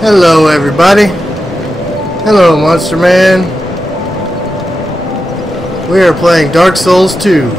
Hello, everybody. Hello, Monster Man. We are playing Dark Souls 2.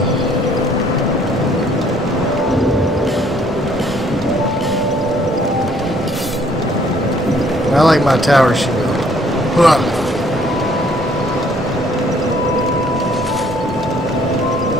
I like my tower shield.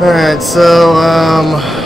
Alright, so, um,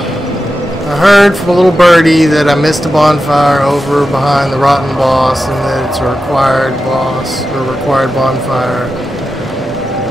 I heard from a little birdie that I missed a bonfire over behind the Rotten Boss and that it's a required boss, or required bonfire.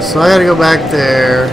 So I gotta go back there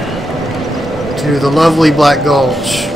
to the lovely Black Gulch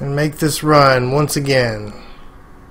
and make this run once again.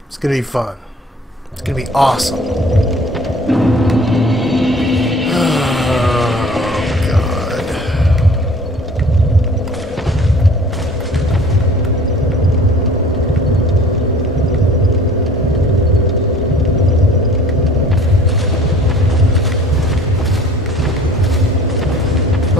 It's gonna be fun. It's gonna be awesome.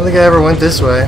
Think I ever went this way.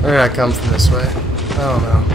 Where did I come from this way? I don't know.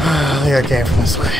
I think I came from this way.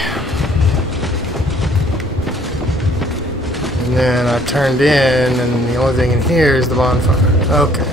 And then I turned in, and the only thing in here is the bonfire. Okay.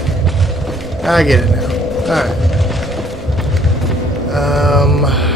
I get it now. Alright. Um...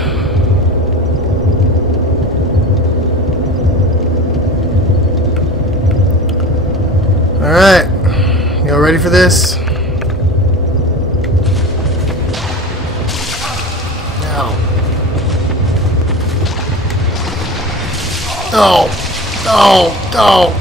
No. No.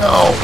No. Oh.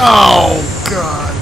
oh, God.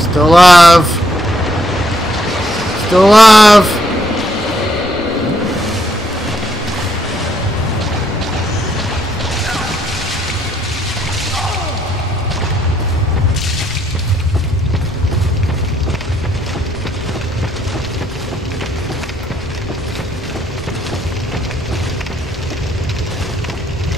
Still alive. Still alive.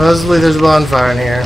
Supposedly there's a bonfire in here.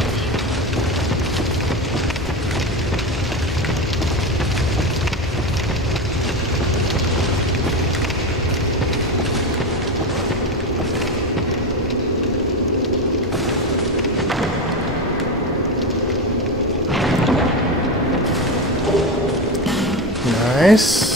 Nice.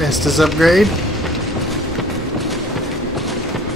Estus upgrade.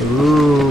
Ooh.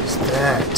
What's that?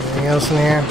Anything else in here?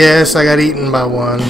Yes, I got eaten by one.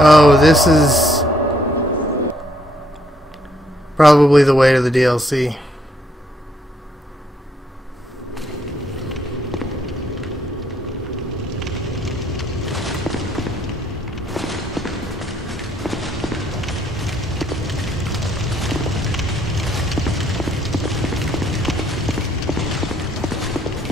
Oh, this is probably the way to the DLC.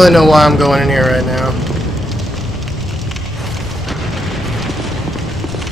Really know why I'm going in here right now.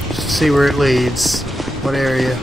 Just see where it leads. What area.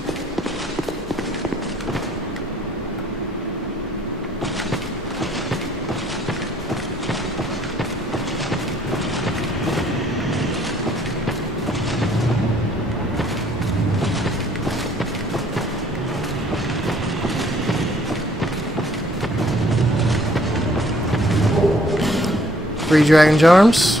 Dragon charms.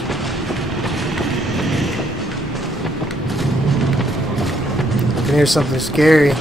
I can hear something scary.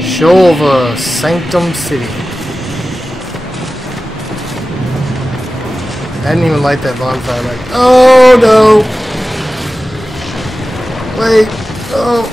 Shulva, Sanctum City. I didn't even light that bonfire like Oh no! Wait! Oh!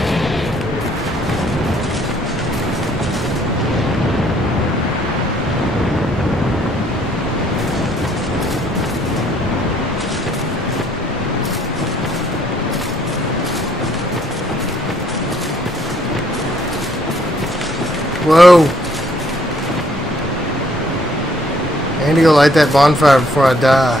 Light that bonfire before I die.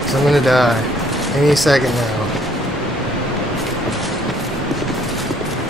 Because I'm to die. Any second now.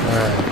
Alright.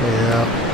Yeah.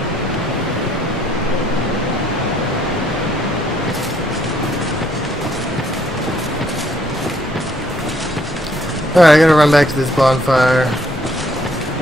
Alright, I gotta run back to this bonfire.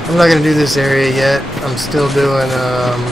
I'm not gonna do this area yet. I'm still doing um,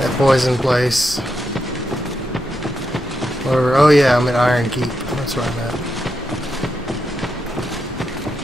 that poison place. Or, oh yeah, I'm at Iron Keep. That's where I'm at.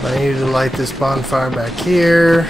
I need to light this bonfire back here.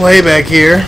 Way back here.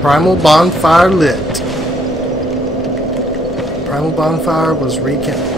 Primal bonfire lit. Primal bonfire was rekindled.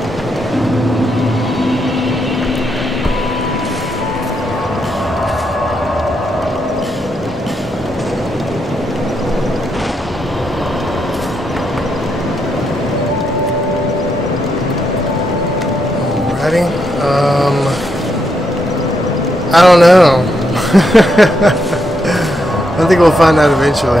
I think we'll find out eventually.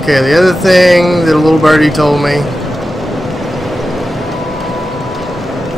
Okay, the other thing that a little birdie told me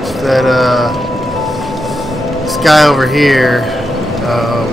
is that uh, this guy over here um,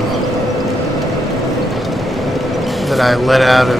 that I let out of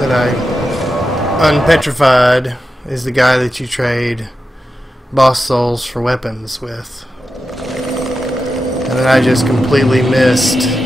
that I unpetrified is the guy that you trade boss souls for weapons with. And then I just completely missed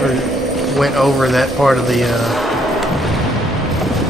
or went over that part of the uh,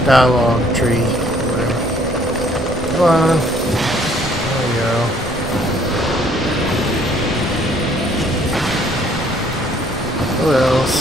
dialogue tree. Whatever. Come on. There we go. Who else?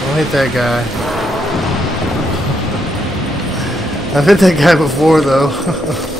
Don't hit that guy. I've hit that guy before though.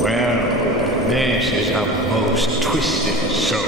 Well, this is a most twisted soul.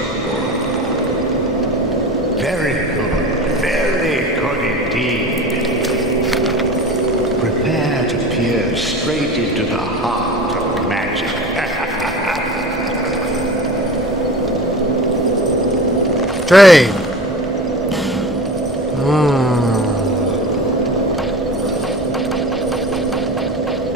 Very good. Very good indeed. Prepare to peer straight into the heart of magic. Trade. Hmm.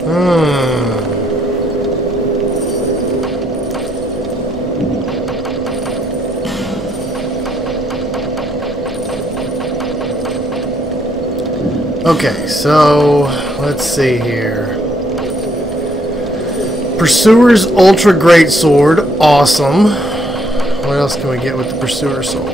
Hmm. Okay, so let's see here. Pursuer's Ultra Great Sword, awesome. What else can we get with the Pursuer Soul?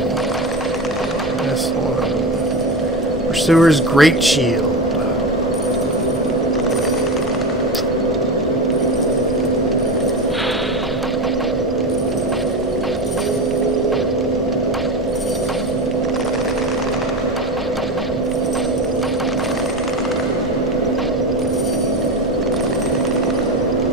This one. Pursuer's Great Shield.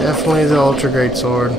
Definitely the Ultra Great Sword.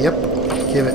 Yep, give it.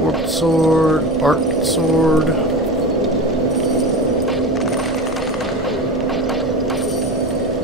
Warped Sword, Arc Sword.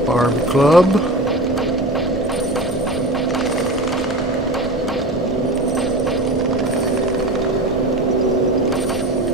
Barb Club.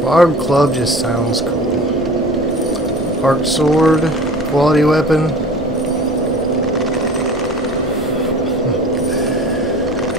Barb Club just sounds cool. Arc Sword, quality weapon.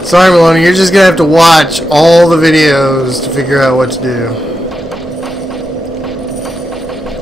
Sorry, Maloney, you're just gonna have to watch all the videos to figure out what to do.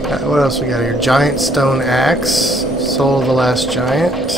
Uh, What else we got here? Giant Stone Axe, Soul of the Last Giant.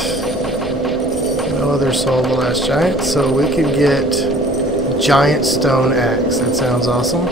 No other Soul of the Last Giant, so we could get Giant Stone Axe. That sounds awesome.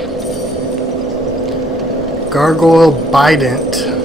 Gargoyle Bident.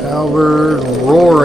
Halberd, Roaring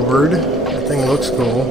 Halberd. That thing looks cool.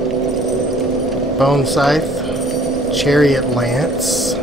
Bone Scythe, Chariot Lance.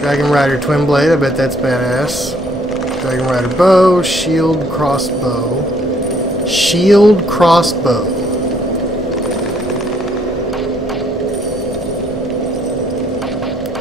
Dragon Rider Twin Blade, I bet that's badass. Dragon Rider Bow, Shield Crossbow. Shield Crossbow.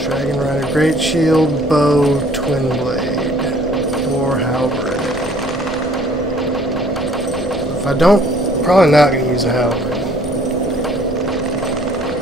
Dragon Rider Great Shield, Bow, Twin Blade. Probably not going to use a halberd.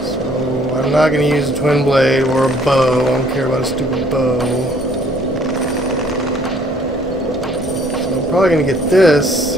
So I'm not going to use a twin blade or a bow. I don't care about a stupid bow. So I'm probably going to get this.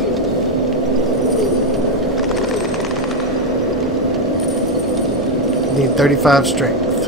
Need 35 strength.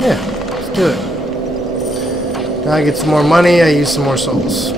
Yeah, let's do it. Now I get some more money, I use some more souls.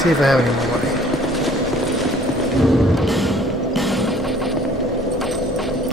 See if I have any more money.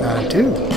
I do.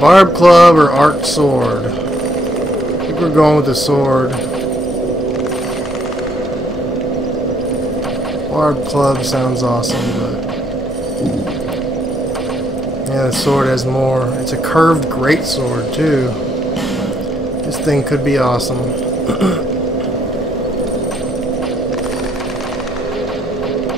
Barb club or arc sword? I think we're going with the sword. Barb club sounds awesome, but yeah, the sword has more. It's a curved great sword too. This thing could be awesome.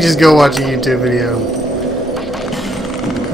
just go watch a YouTube video.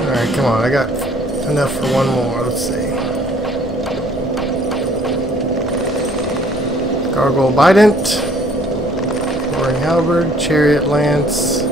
Alright, come on. I got enough for one more. Let's see. Gargoyle Bident. Roaring Halberd. Chariot Lance.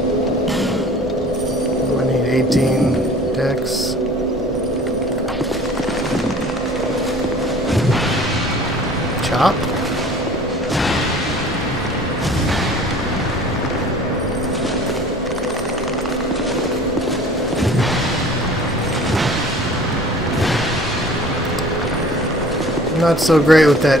Not so great with that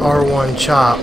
R1 chop.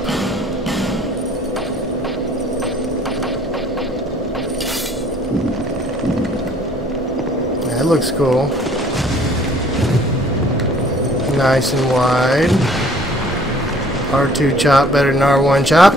That looks cool. Nice and wide. R2 chop better than R1 chop.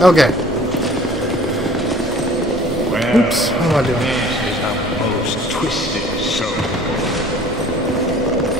Okay. Well, Oops. What am I doing? This is a most twisted soul.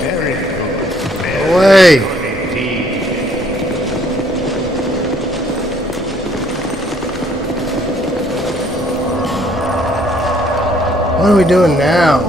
Very good. Very Away. good indeed. What are we doing now?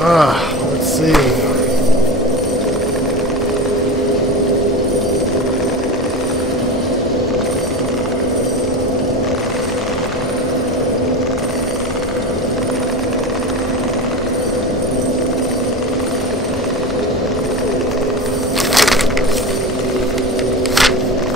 Ah, let's see.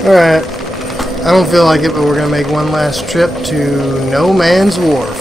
Alright. I don't feel like it, but we're going to make one last trip to No Man's Wharf.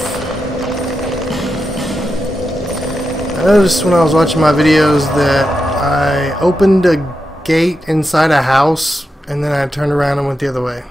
I noticed when I was watching my videos that I opened a gate inside a house and then I turned around and went the other way.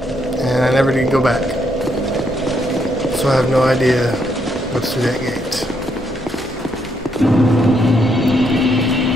And I never did go back. So I have no idea what's through that gate.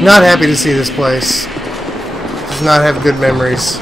Not happy to see this place. Does not have good memories.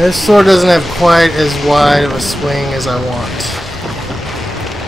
This sword doesn't have quite as wide of a swing as I want.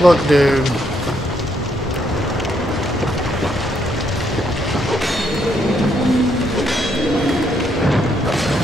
Look, dude.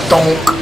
Donk.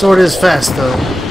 Sword is fast though.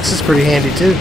Axe is pretty handy too.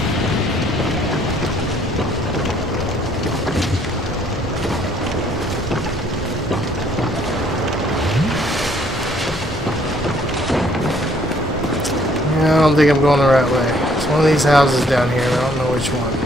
I don't think I'm going the right way. It's one of these houses down here, I don't know which one.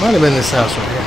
Might have been this house right here.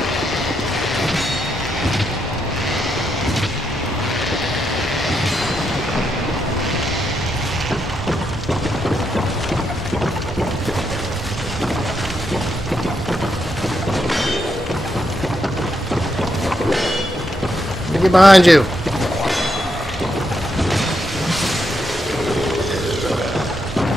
Get behind you.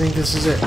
Think this is it.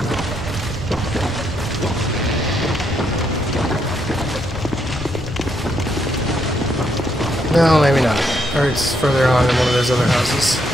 No, maybe not. Or it's further on in one of those other houses.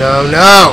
No, no,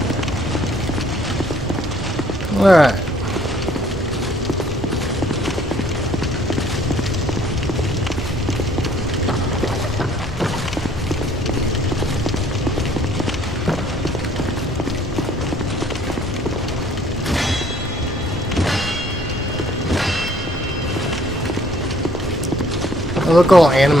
look all anime.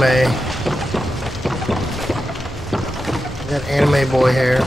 Got anime boy hair.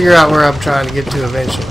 Figure out where I'm trying to get to eventually.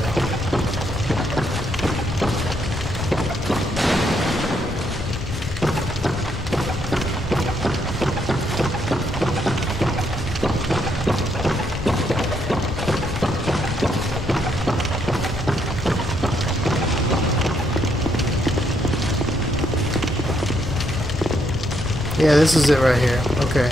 Yeah, this is it right here. Okay.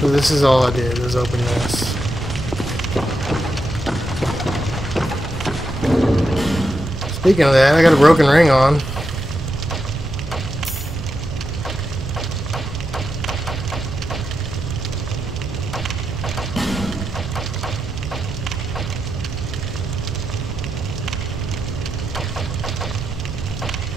So this is all I did was open this. Speaking of that, I got a broken ring on.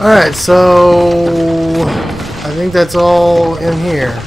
Alright, so I think that's all in here.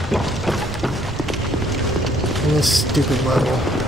In this stupid level.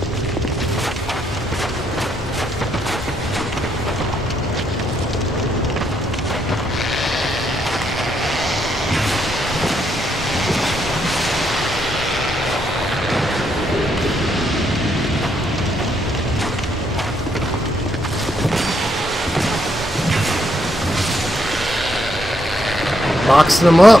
Them up.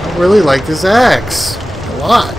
I really like this axe. A lot.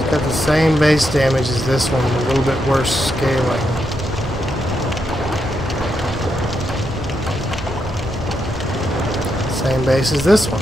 It's got the same base damage as this one, a little bit worse scaling. Same base as this one.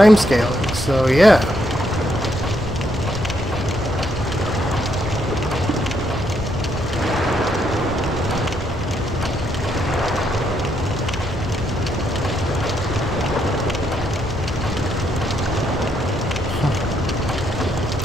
Same scaling, so yeah.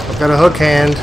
I've got a hook hand.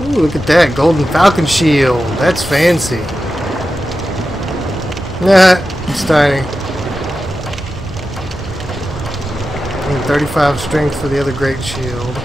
Ooh, look at that. Golden Falcon shield. That's fancy. Nah, it's tiny. And 35 strength for the other great shield.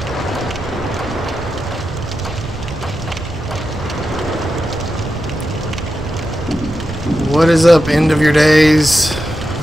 What is up, end of your days?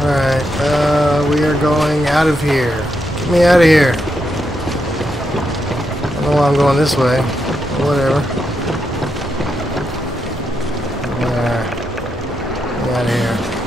Alright, uh, we are going out of here. Get me out of here. I don't know why I'm going this way. Whatever. There. Get me out of here.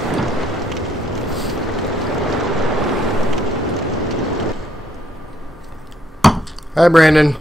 Hi, Brandon.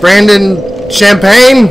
Brandon Champagne?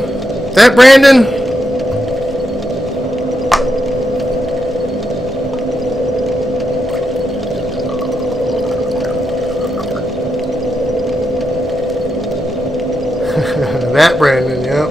That Brandon? that Brandon, yep.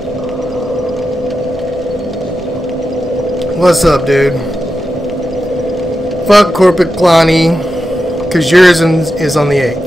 What's up, dude? Fuck Corporate Klani, because yours is is on the 8th.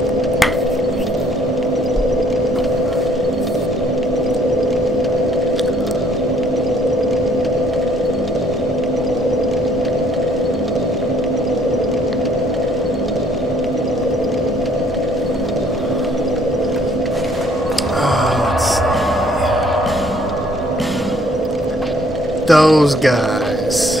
those guys.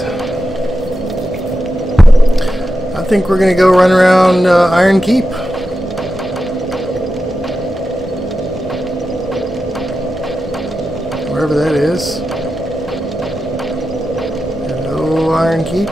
I think we're going to go run around uh, Iron Keep. Wherever that is. Hello, Iron Keep.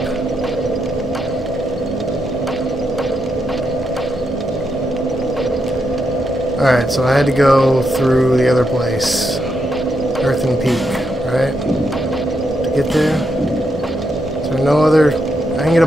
Alright, so I had to go through the other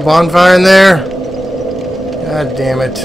bonfire in there? God damn it.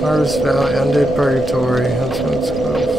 Harvest Valley, Undead Purgatory. That's what it's close.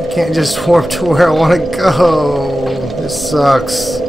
I can't just warp to where I want to go. This sucks.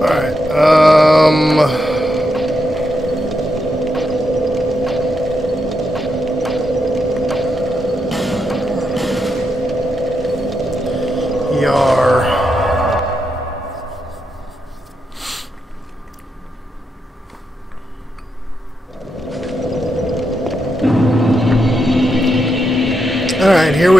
Alright, um...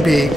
Peak.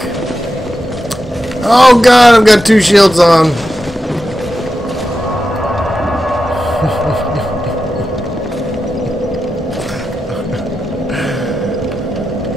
Oh god, I've got two shields on.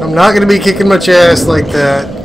I'm not going to be kicking much ass like that.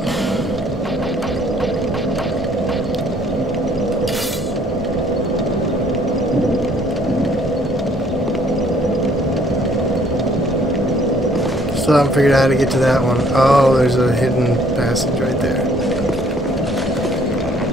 Still haven't figured out how to get to that one. Oh, there's a hidden passage right there.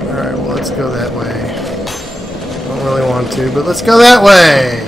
Alright, well let's go that way. Don't really want to, but let's go that way!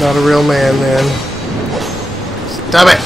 Not a real man then. Stop it!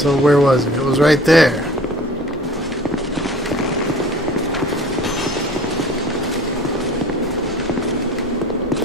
So where was it? It was right there.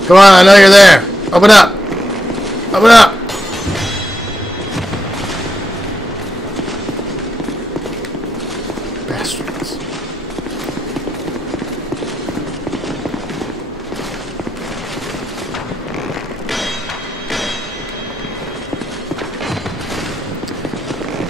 Come on, I know you're there. Open up. Open up.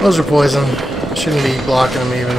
Those are poison. Shouldn't be blocking them even.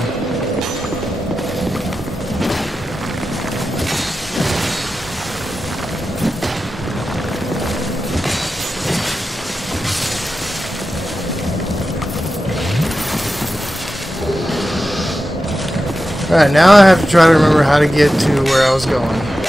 Alright, now I have to try to remember how to get to where I was going.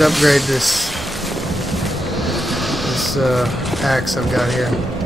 Should upgrade this this uh, axe I've got here.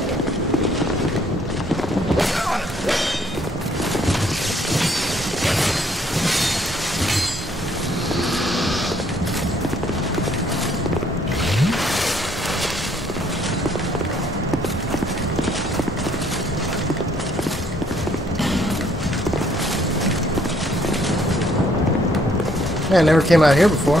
Yeah, I never came out here before.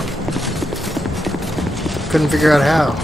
Couldn't figure out how.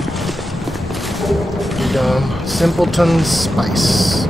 Dumb. Simpleton Spice.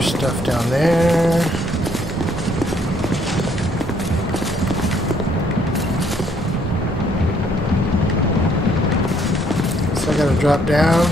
Stuff down there. drop down.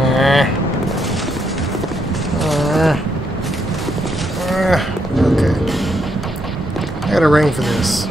Uh, uh, uh, okay. I got a ring for this.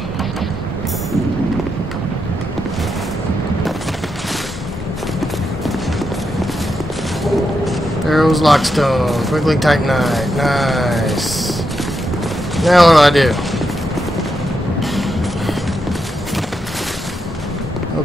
Arrows, lockstone, quickly tight knife. Nice. Now what do I do?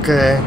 Okay.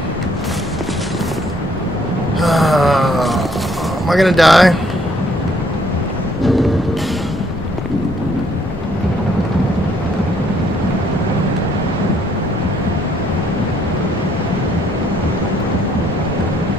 am I gonna die?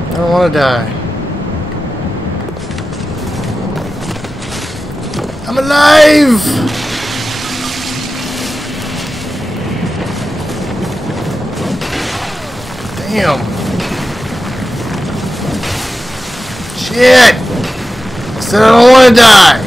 I don't want to die. I'm alive! Damn. Shit! I said I don't want to die.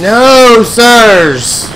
No, sirs!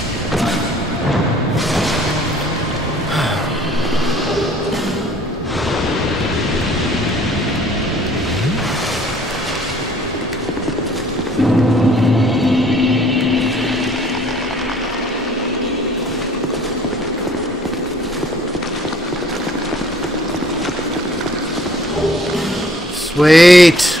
Sweet.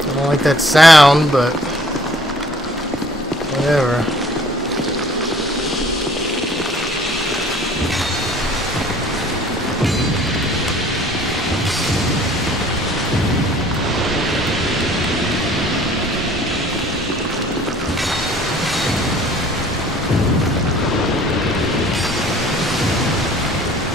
I don't like that sound, but whatever.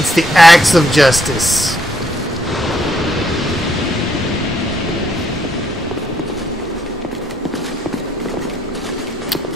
It's the acts of justice.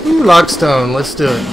Ooh, Lockstone. Let's do it.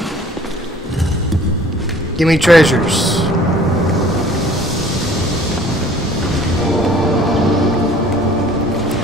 Give me treasures.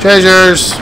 Treasures!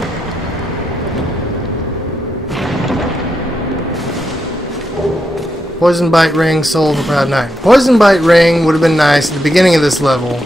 Poison Bite Ring, Soul of a Proud Knight. Poison Bite Ring would have been nice at the beginning of this level.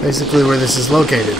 Basically where this is located.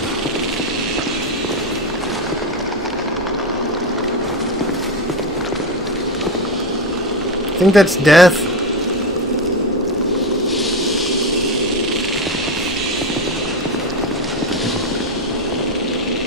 I think that's death.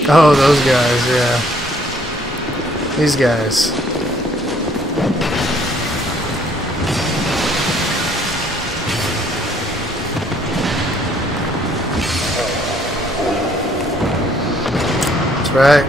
Oh, those guys, yeah. These guys. Right.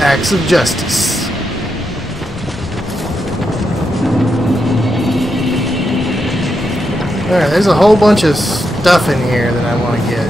Acts of justice. Alright, there's a whole bunch of stuff in here that I want to get.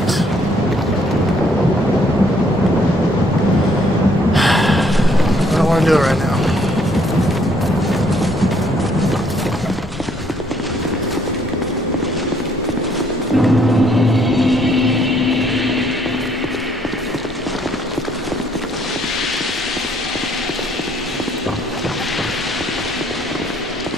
I don't want to do it right now.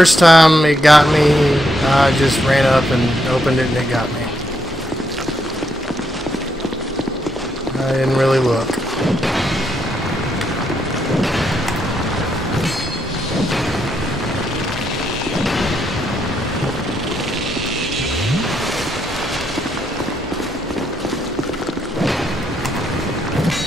First time it got me, I just ran up and opened it and it got me. I didn't really look.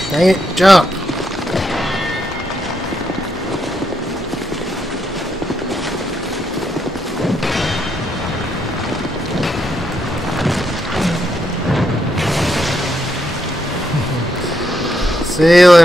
Dang it, jump!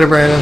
Brandon.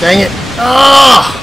Dang it. Ah!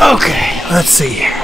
Okay, let's see here.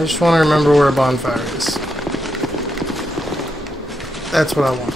I just want to remember where a bonfire is. That's what I want.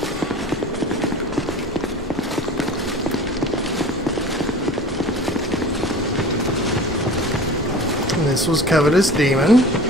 And this was Covetous Demon.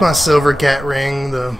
My silver cat ring, the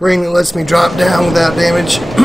ring that lets me drop down without damage.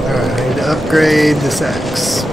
Alright, I need to upgrade this axe.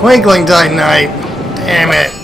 Twinkling Titanite. Damn it.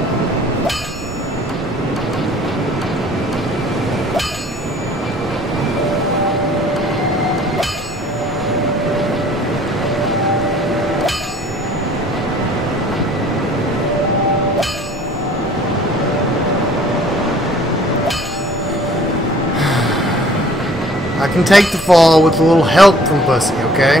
I can take the fall with a little help from Pussy, okay?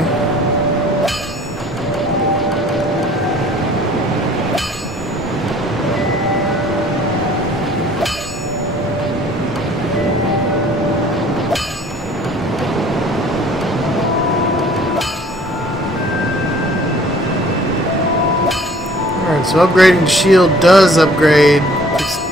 Alright, so upgrading shield does upgrade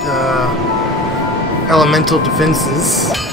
uh, elemental defenses.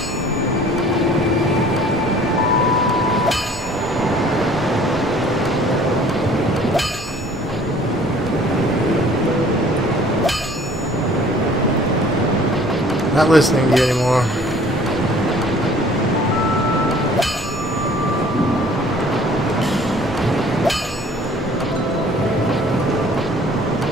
Not listening to you anymore.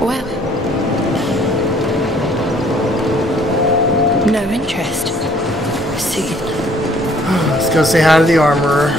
Well. No interest. See it. Let's go say hi to the armorer.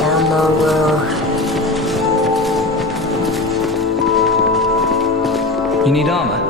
Armorer. You need armor?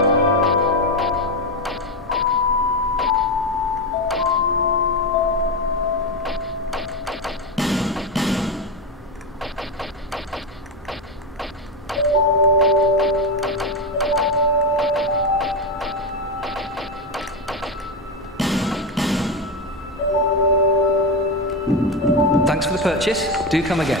Do come again.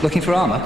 Looking for armor?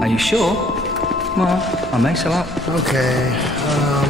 Are you sure? Well, I may sell out. Okay. Um,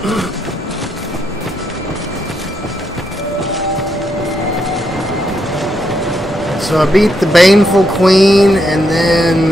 so I beat the Baneful Queen, and then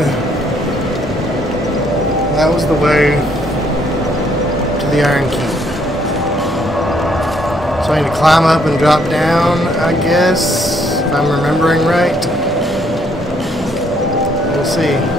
that was the way to the Iron Keep. Need to climb up and drop down, I guess, if I'm remembering right. We'll see.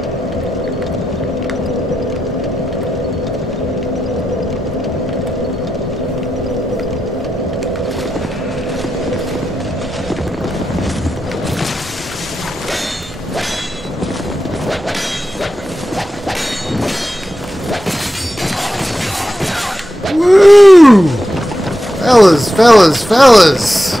Fellas, fellas, fellas!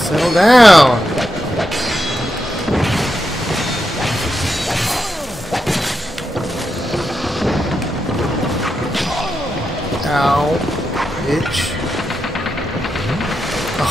Settle down. Ow. Bitch.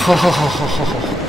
Oh.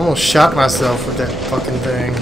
Almost shot myself with that fucking thing.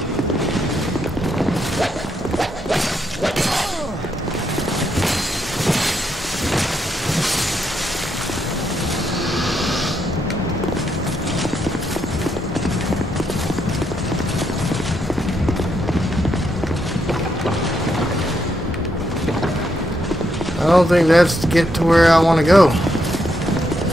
I don't think that's to get to where I want to go.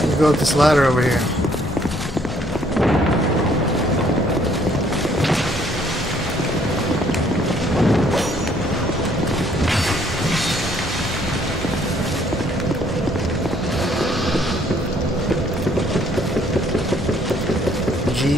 Let me go up this ladder over here.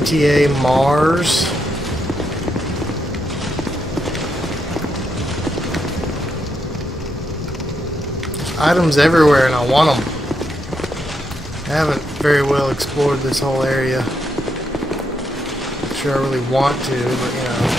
GTA Mars. There's items everywhere and I want them. I haven't very well explored this whole area. Sure I really want to, but you know.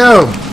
Go!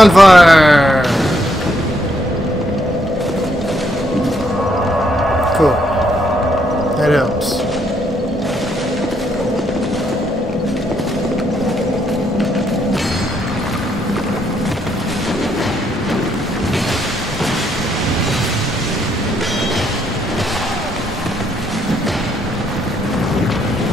And a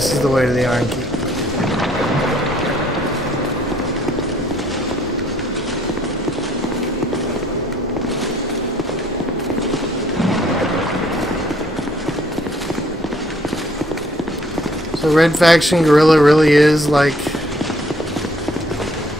this is the way to the Iron Keep. So Red Faction Guerrilla really is like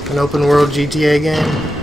an open world GTA game.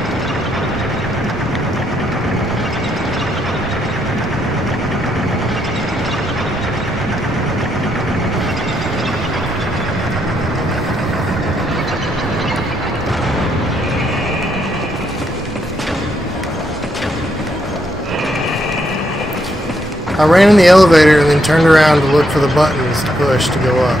Ran in the elevator and then turned around to look for the buttons to push to go up.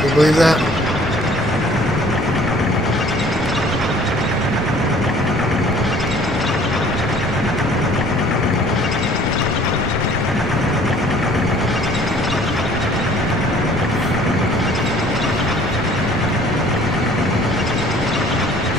Can you believe that?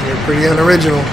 You're pretty unoriginal.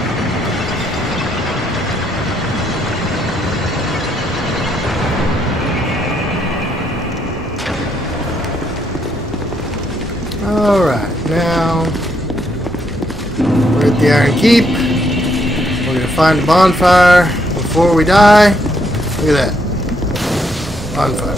Alright, now we're at the Iron Keep. We're gonna find a bonfire before we die. Look at that. Bonfire.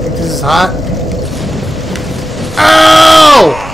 Think this is hot? Ow!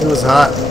It was hot.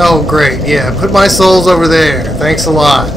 Oh, great. Yeah, put my souls over there. Thanks a lot.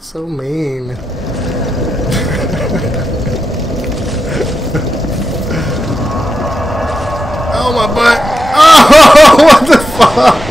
so mean. Oh, my butt. Oh, what the fuck?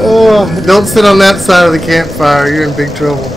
oh, don't sit on that side of the campfire. You're in big trouble.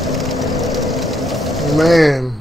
Man,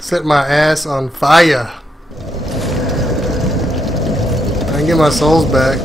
set my ass on fire. I can get my souls back.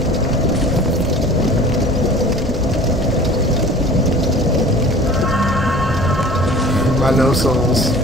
My no souls.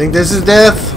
Think this is death?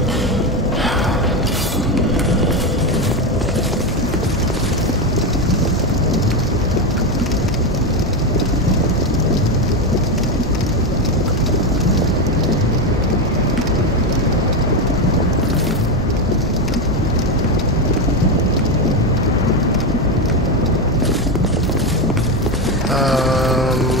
Um,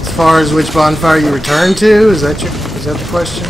as far as which bonfire you return to, is that your, is that the question?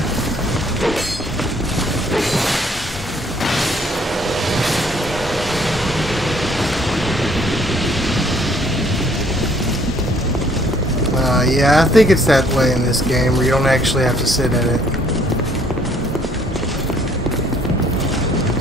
Uh, yeah, I think it's that way in this game, where you don't actually have to sit in it.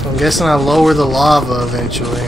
So I'm guessing I lower the lava eventually.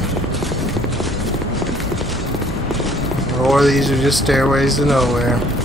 Or these are just stairways to nowhere.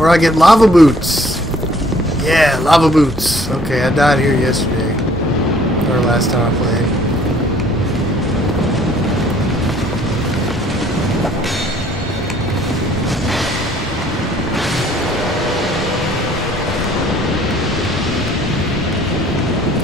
Or I get lava boots. Yeah, lava boots. Okay, I died here yesterday. Or last time I played.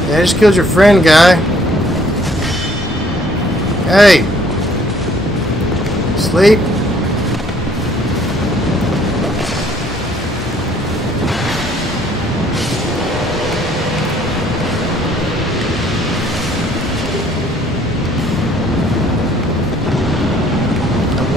Yeah, I just killed your friend, guy. Hey! Sleep.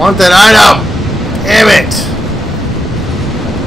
Want that item. Damn it.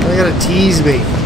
They gotta tease me.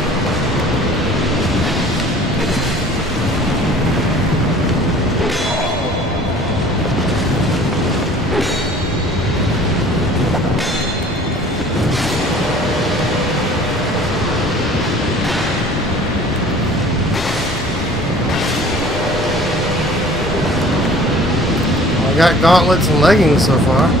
Gauntlets and leggings so far.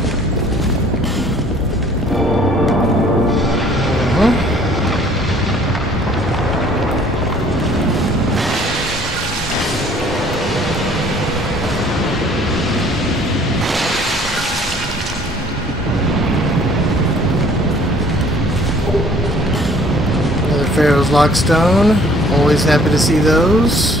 Lockstone. Always happy to see those.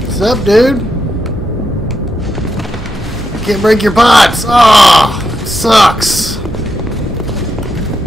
What's up, dude? Can't break your pots. Oh, sucks.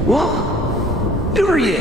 What? Who are you?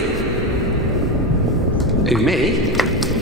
Who, me?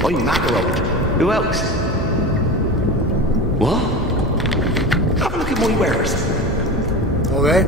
I'm Magerold. Who else? What? Look wares. Okay.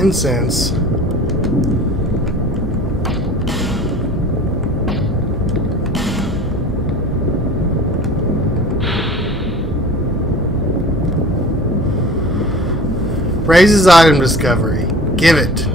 Incense. Raises item discovery. Give it.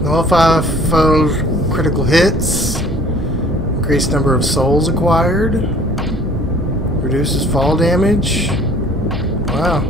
Nullify foe critical hits. Increased number of souls acquired. Reduces fall damage. Wow.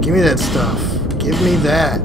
Give me that stuff. Give me that.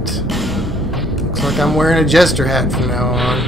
Looks like I'm wearing a jester hat from now on.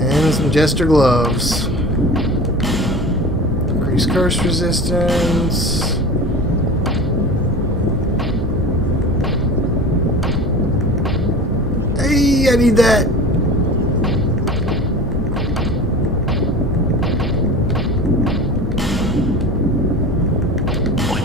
And some jester gloves. Increase curse resistance. Hey, I need that.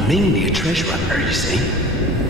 I'm a treasure you see.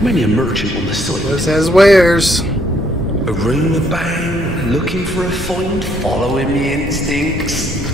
Mainly a merchant on the side. This has wares. Around the bang, looking for a find, following me instincts.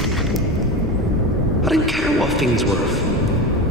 I don't care what thing's worth.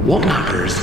What matters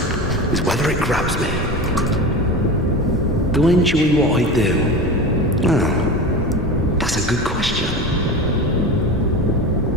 is whether it grabs me. Do I enjoy what I do? Oh, that's a good question.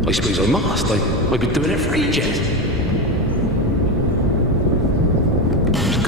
I suppose I must. I, I've been doing it for ages.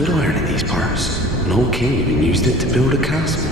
Good iron in these parts. An old king even used it to build a castle.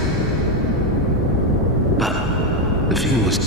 But the thing was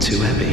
too heavy.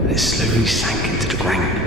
and It slowly sank into the ground.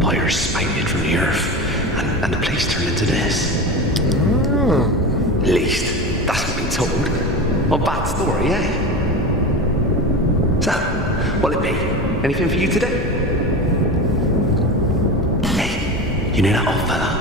Fire spouted from the earth, and, and the place turned into this. At least, that's what we've been told. A bad story, eh? So, what'll it be? Anything for you today? Hey, you know that old fella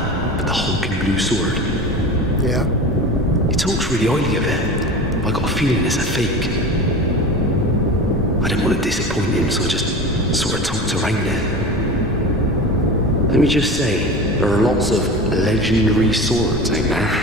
blue sword? Yeah. He talks really highly of it. I got a feeling it's a fake. I didn't want to disappoint him, so I just sort of talked around it. Let me just say, there are lots of legendary swords out there.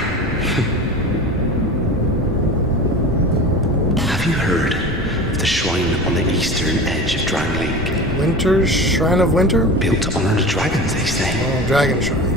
Have you heard of the shrine on the eastern edge of Drangleic? Winter's Shrine of Winter? Built to honor the dragons, they say. Oh, Dragon Shrine.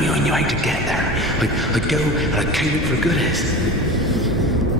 Only I knew how to get there. I'd, I'd go and I'd count it for goodies.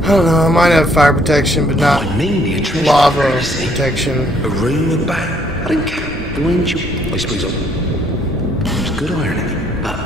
I don't know, I might have fire protection, but not mainly a treasure lava protection. A room and back. I don't care. The one you. I suppose. There's good iron in it. But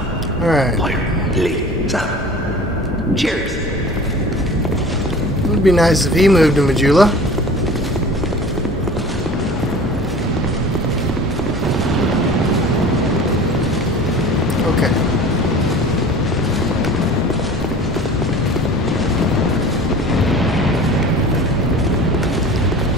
Alright. fire, Lee. So, cheers. It would be nice if he moved to Majula.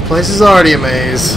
Place is already a maze.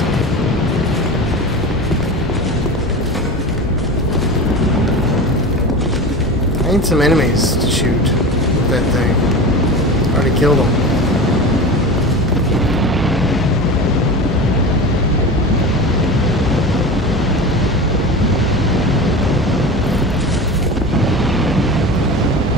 I need some enemies to shoot with that thing. Already killed them.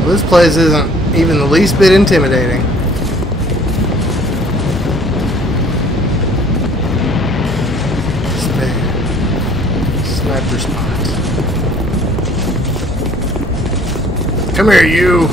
This place isn't even the least bit intimidating. Come here, you.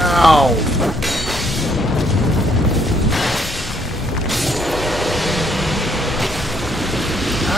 Ow.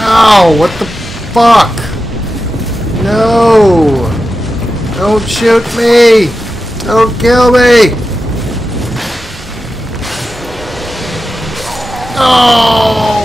Ow, what the fuck? No. Don't shoot me. Don't kill me. Oh.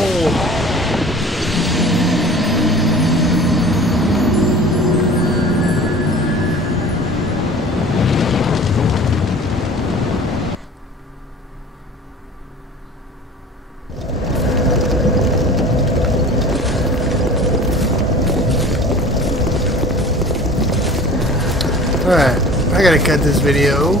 I gotta this video.